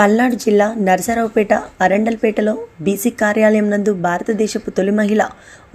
పల్నాడు జిల్లా నరసరావుపేట అరండల్పేటలో బీసీ కార్యాలయం నందు భారతదేశపు తొలి మహిళ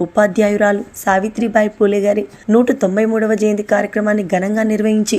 ఉపాధ్యాయురాలు సావిత్రిబాయి పూలే గారి నూట తొంభై మూడవ జయంతి కార్యక్రమాన్ని ఘనంగా నిర్వహించి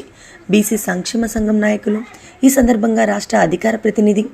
బీసీ సంక్షేమ సంఘం నాయకులు ఈ సందర్భంగా రాష్ట్ర అధికార ప్రతినిధి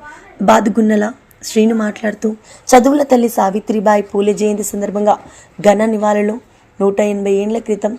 బాద్గున్నల శ్రీను మాట్లాడుతూ చదువుల తల్లి సావిత్రిబాయి పూలే జయంతి సందర్భంగా ఘన నివాళులు నూట ఎనభై ఏండ్ల క్రితం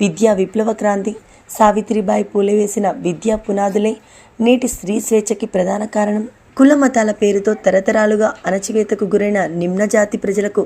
విద్యా విప్లవ క్రాంతి సావిత్రిబాయి పూలే వేసిన విద్యా పునాదులే నేటి స్త్రీ స్వేచ్ఛకి ప్రధాన కారణం. కుల మతాల పేరుతో తరతరాలుగా అణచివేతకు గురైన నిమ్నజాతి ప్రజలకు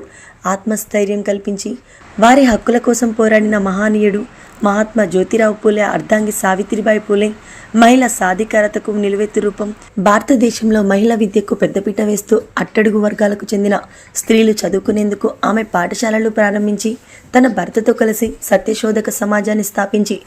ఆత్మస్థైర్యం కల్పించి వారి హక్కుల కోసం పోరాడిన మహానీయుడు మహాత్మా జ్యోతిరావు పూలే అర్ధాంగి సావిత్రిబాయి పూలే మహిళ సాధికారతకు నిలువెత్తు రూపం భారతదేశంలో మహిళా విద్యకు పెద్దపీట వేస్తూ అట్టడుగు వర్గాలకు చెందిన స్త్రీలు చదువుకునేందుకు ఆమె పాఠశాలలు ప్రారంభించి తన భర్తతో కలిసి సత్యశోధక సమాజాన్ని స్థాపించి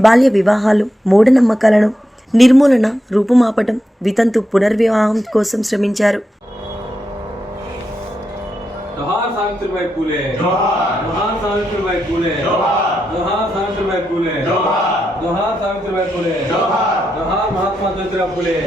బాల్య వివాహాలు మూఢనమ్మకాలను నిర్మూలన రూపుమాపటం వితంతు పునర్వివాహం కోసం శ్రమించారు.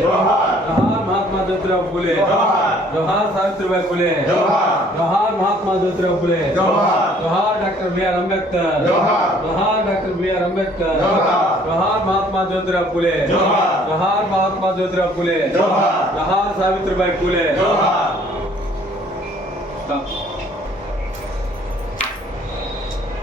జోహార్ మహాత్మా महात्मा ज्योतिराव फुले जोहार जोहार महात्मा ज्योतिराव फुले जोहार जोहार सावित्रीबाई फुले जोहार जोहार महात्मा ज्योतिराव फुले जोहार जोहार डॉक्टर बी आर अम्बेडकर जोहार जोहार डॉक्टर बी आर अम्बेडकर जोहार जोहार महात्मा ज्योतिराव फुले जोहार जोहार महात्मा ज्योतिराव फुले जोहार जोहार सावित्रीबाई फुले जोहार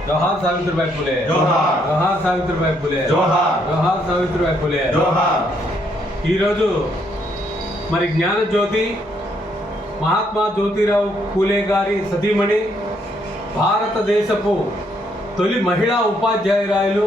जोहार सावित्रीबाई फुले जोहार जोहार सावित्रीबाई फुले जोहार జోహార్ సావిత్రిబాయి ఫులే जोहार ఈరోజు మరి జ్ఞానజ్యోతి మహాత్మా జ్యోతిరావు పూలే గారి సతీమణి భారతదేశపు తొలి మహిళా ఉపాధ్యాయురాయలు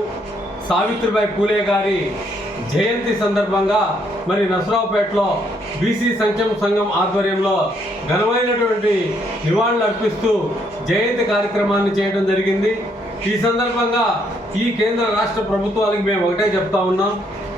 సావిత్రిబాయి పూలే గారి జయంతి సందర్భంగా మరి నసరావుపేటలో బీసీ సంక్షేమ సంఘం ఆధ్వర్యంలో ఘనమైనటువంటి నివాళులు అర్పిస్తూ జయంతి కార్యక్రమాన్ని చేయడం జరిగింది. ఈ సందర్భంగా ఈ కేంద్ర రాష్ట్ర ప్రభుత్వాలకి మేము ఒకటే చెప్తా ఉన్నాం.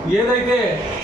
ఏదైతే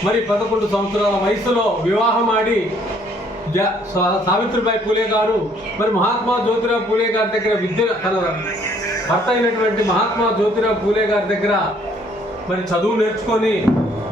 మరి పదకొండు సంవత్సరాల వయసులో వివాహం ఆడి సావిత్రిబాయి పూలే గారు మరి మహాత్మా జ్యోతిరావు పూలే గారి దగ్గర విద్య తన భర్త అయినటువంటి మహాత్మా జ్యోతిరావు పూలే గారి దగ్గర మరి చదువు నేర్చుకొని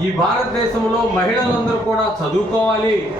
ఈ భారతదేశంలో మహిళలందరూ కూడా చదువుకోవాలి.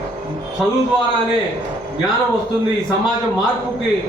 చదువు ద్వారానే జ్ఞానం వస్తుంది. ఈ సమాజం మార్పుకి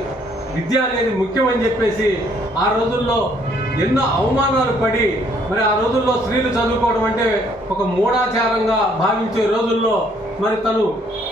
విద్య అనేది ముఖ్యమని చెప్పేసి ఆ రోజుల్లో ఎన్నో అవమానాలు పడి మరి ఆ రోజుల్లో స్త్రీలు చదువుకోవడం అంటే ఒక మూఢాచారంగా భావించే రోజుల్లో మరి తను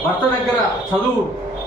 భర్త దగ్గర చదువు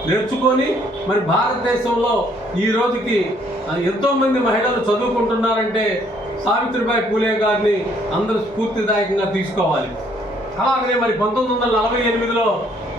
నేర్చుకొని మరి భారతదేశంలో ఈ రోజుకి ఎంతోమంది మహిళలు చదువుకుంటున్నారంటే సావిత్రిబాయి పూలే గారిని అందరూ స్ఫూర్తిదాయకంగా తీసుకోవాలి. అలాగనే మరి పంతొమ్మిది వందల నలభై ఎనిమిదిలో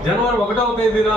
జనవరి ఒకటవ తేదీన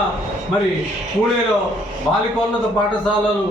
మరి పూణేలో బాలికోన్నత పాఠశాలలు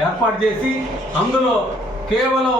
ఏర్పాటు చేసి అందులో కేవలం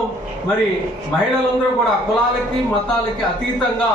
మరి మహిళలందరూ కూడా కులాలకి మతాలకి అతీతంగా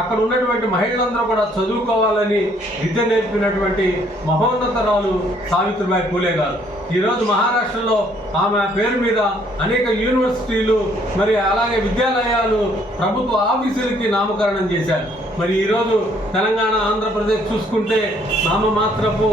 అక్కడ ఉన్నటువంటి మహిళలందరూ కూడా చదువుకోవాలని విద్య నేర్పినటువంటి మహోన్నతరాలు సావిత్రిబాయి పూలే గారు. ఈరోజు మహారాష్ట్రలో ఆమె పేరు మీద అనేక యూనివర్సిటీలు మరి అలాగే విద్యాలయాలు ప్రభుత్వ ఆఫీసులకి నామకరణం చేశారు. మరి ఈరోజు తెలంగాణ ఆంధ్రప్రదేశ్ చూసుకుంటే నామమాత్రపు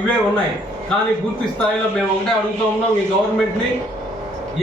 ఇవే ఉన్నాయి. కానీ పూర్తి స్థాయిలో మేము ఒకటే అడుగుతూ ఉన్నాం ఈ గవర్నమెంట్ని.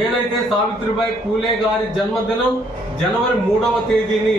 ఏదైతే సావిత్రిబాయి పూలే గారి జన్మదినం జనవరి మూడవ తేదీని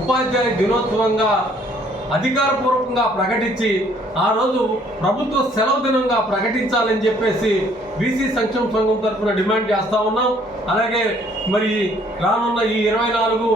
ఉపాధ్యాయ దినోత్సవంగా అధికారపూర్వకంగా ప్రకటించి ఆ రోజు ప్రభుత్వ సెలవు దినంగా ప్రకటించాలని చెప్పేసి బీసీ సంక్షేమ సంఘం తరఫున డిమాండ్ చేస్తా ఉన్నాం. అలాగే మరి రానున్న ఈ ఇరవై నాలుగు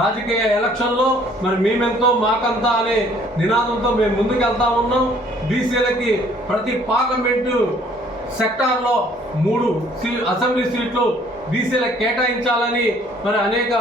రాజకీయ ఎలక్షన్లో మరి మేమెంతో మాకంతా అనే నినాదంతో మేము ముందుకు వెళ్తా ఉన్నాం. బీసీలకి ప్రతి పార్లమెంటు సెక్టార్లో మూడు అసెంబ్లీ సీట్లు బీసీలకు కేటాయించాలని మరి అనేక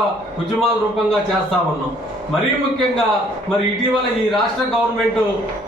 ఉద్యమాల రూపంగా చేస్తా ఉన్నాం. మరీ ముఖ్యంగా మరి ఇటీవల ఈ రాష్ట్ర గవర్నమెంట్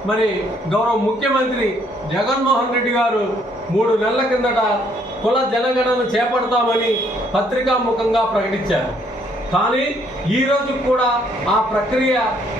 మరి గౌరవ ముఖ్యమంత్రి జగన్మోహన్ రెడ్డి గారు మూడు నెలల కిందట కుల జనగణన చేపడతామని పత్రికాముఖంగా ప్రకటించారు. కానీ ఈ కూడా ఆ ప్రక్రియ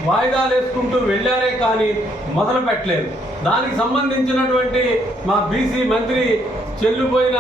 వాయిదాలు వేసుకుంటూ వెళ్ళారే కానీ మొదలు పెట్టలేదు. దానికి సంబంధించినటువంటి మా బీసీ మంత్రి చెల్లిపోయిన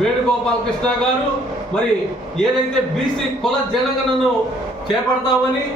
వేణుగోపాలకృష్ణ గారు మరి ఏదైతే బీసీ కుల జనగణను చేపడతామని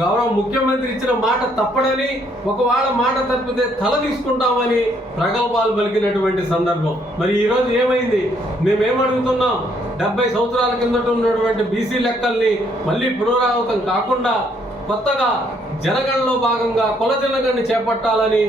గౌరవ ముఖ్యమంత్రి ఇచ్చిన మాట తప్పడని ఒకవేళ మాట తప్పితే తల తీసుకుంటామని ప్రగల్భాలు పలికినటువంటి సందర్భం. మరి ఈరోజు ఏమైంది? మేమేమడుగుతున్నాం డెబ్బై సంవత్సరాల కిందట ఉన్నటువంటి బీసీ లెక్కల్ని మళ్ళీ పునరావృతం కాకుండా కొత్తగా జనగణలో భాగంగా కుల జనగణని చేపట్టాలని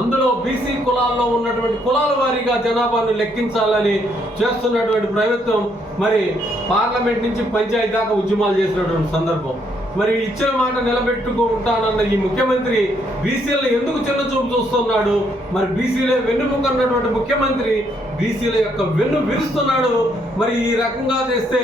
అందులో బీసీ కులాల్లో ఉన్నటువంటి కులాల వారీగా జనాభాను లెక్కించాలని చేస్తున్నటువంటి ప్రభుత్వం మరి పార్లమెంట్ నుంచి పంచాయతీ దాకా ఉద్యమాలు చేసినటువంటి సందర్భం. మరి ఇచ్చిన మాట నిలబెట్టుకుంటానన్న ఈ ముఖ్యమంత్రి బీసీలను ఎందుకు చిన్న చూపు చూస్తున్నాడు? మరి బీసీలే వెన్నుముక అన్నటువంటి ముఖ్యమంత్రి బీసీల యొక్క వెన్ను విరుస్తున్నాడు. మరి ఈ రకంగా చేస్తే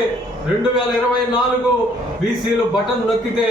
రెండు వేల ఇరవై నాలుగు బీసీలు బటన్ నొక్కితే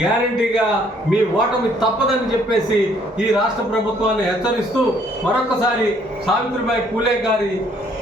గ్యారంటీగా మీ ఓటమి తప్పదని చెప్పేసి ఈ రాష్ట్ర ప్రభుత్వాన్ని హెచ్చరిస్తూ మరొకసారి సావిత్రిబాయి పూలే గారి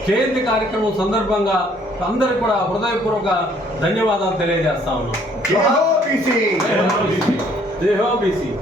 జయంతి కార్యక్రమం సందర్భంగా అందరికి కూడా హృదయపూర్వక ధన్యవాదాలు తెలియజేస్తా ఉన్నాం. జై బీసీ జై బీసీ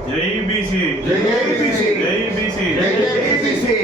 జై బీసీ జై బీసీ జై బీసీ జై జై బీసీ